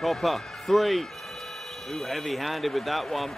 Copper, three. Too heavy-handed with that one.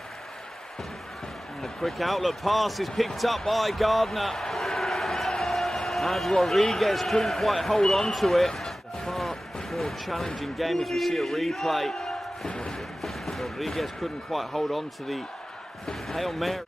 And a quick outlet pass is picked up by Gardner. And Rodriguez couldn't quite hold on to it. A far more challenging game as we see a replay. Rodriguez couldn't quite hold on to the Hail Mary.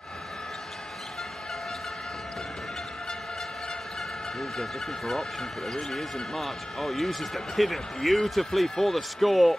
Rodriguez looking for options, but there really isn't much. Oh, uses the pivot beautifully for the score.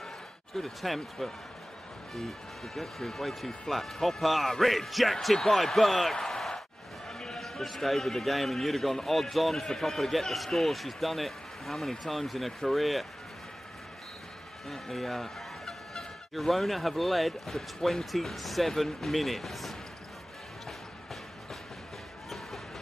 Good attempt, but the trajectory is way too flat. Hopper rejected by Burke. Just stayed with the game, and you'd have gone odds on for Copper to get the score. She's done it how many times in her career? Certainly, uh, Girona have led for 27 minutes.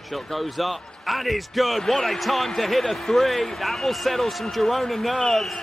Shot goes up, and it's good. What a time to hit a three. That will settle some Girona nerves.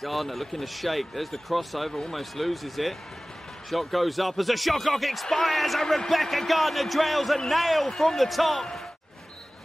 Gardner looking to shake. There's the crossover, almost loses it. Shot goes up as a shot clock expires, and Rebekah Gardner drails a nail from the top.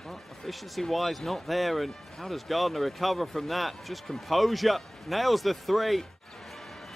Well, efficiency wise, not there. And how does Gardner recover from that? Just composure. Nails the three.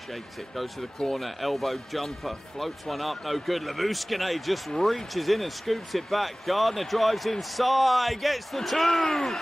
Shakes it, goes to the corner, elbow jumper, floats one up, no good. Labuckiene just reaches in and scoops it back. Gardner drives inside, gets the two.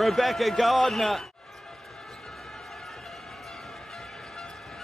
Rebekah Gardner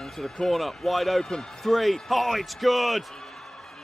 into the corner, wide open, three. Oh, it's good.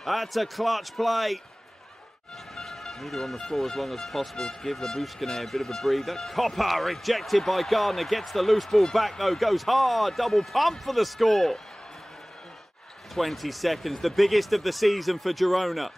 That's a clutch play. Need her on the floor as long as possible to give Labuckiene a bit of a breather. Copper rejected by Gardner. Gets the loose ball back though. Goes hard. Double pump for the score. 20 seconds. The biggest of the season for Girona.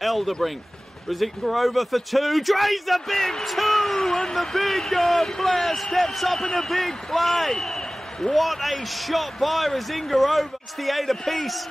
Eldebrink. Over for two. Drains the big two. And the big uh, player steps up in a big play. What a shot by Razinga over. 68 apiece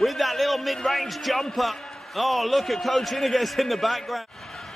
with that little mid-range jumper. Oh, look at Coach Iniguez in the background.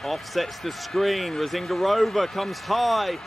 Offsets the screen. Razingarova comes high.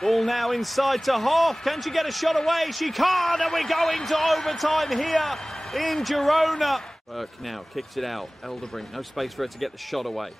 Ball now inside to Hof. Can she get a shot away? She can't, and we're going to overtime here in Girona. Burke now kicks it out. Eldebrink, no space for her to get the shot away.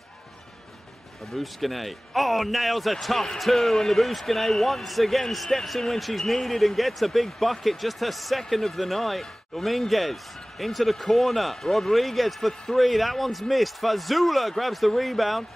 Labuckiene. Oh, nails a tough two, and Labuckiene once again steps in when she's needed and gets a big bucket, just her second of the night. Dominguez into the corner. Rodriguez for three. That one's missed. Fazula grabs the rebound.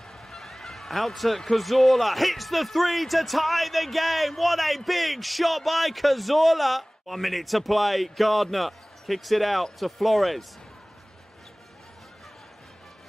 Out to Cazorla. Hits the three to tie the game. What a big shot by Cazorla. One minute to play. Gardner kicks it out to Flores.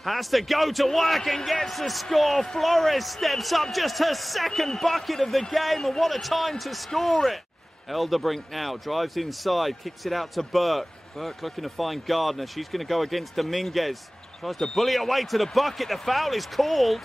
Has to go to work and gets the score. Flores steps up, just her second bucket of the game, and what a time to score it. Eldebrink now drives inside, kicks it out to Burke. Burke looking to find Gardner. She's going to go against Dominguez. Tries to bully her way to the bucket. The foul is called.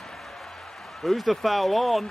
Who's the foul on?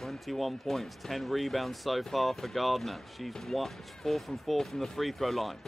21 points, 10 rebounds so far for Gardner. She's one, four from four from the free throw line.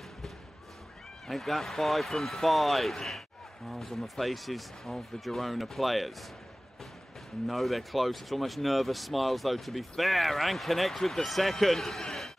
Make that five from five. Smiles on the faces of the Girona players. Know they're close. It's almost nervous smiles, though, to be fair, and connects with the second.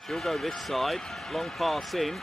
She'll go this side. Long pass in.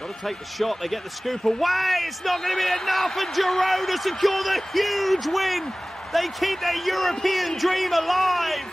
Got to take the shot. They get the scoop away. It's not going to be enough. And Girona secure the huge win. They keep their European dream alive.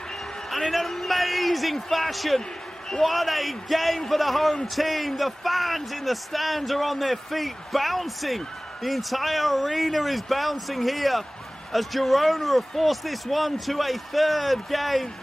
And in an amazing fashion. What a game for the home team. The fans in the stands are on their feet, bouncing. The entire arena is bouncing here as Girona have forced this one to a third game.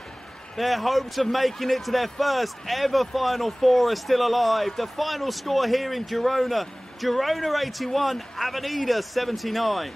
Their hopes of making it to their first ever Final Four are still alive. The final score here in Girona Girona 81, Avenida 79.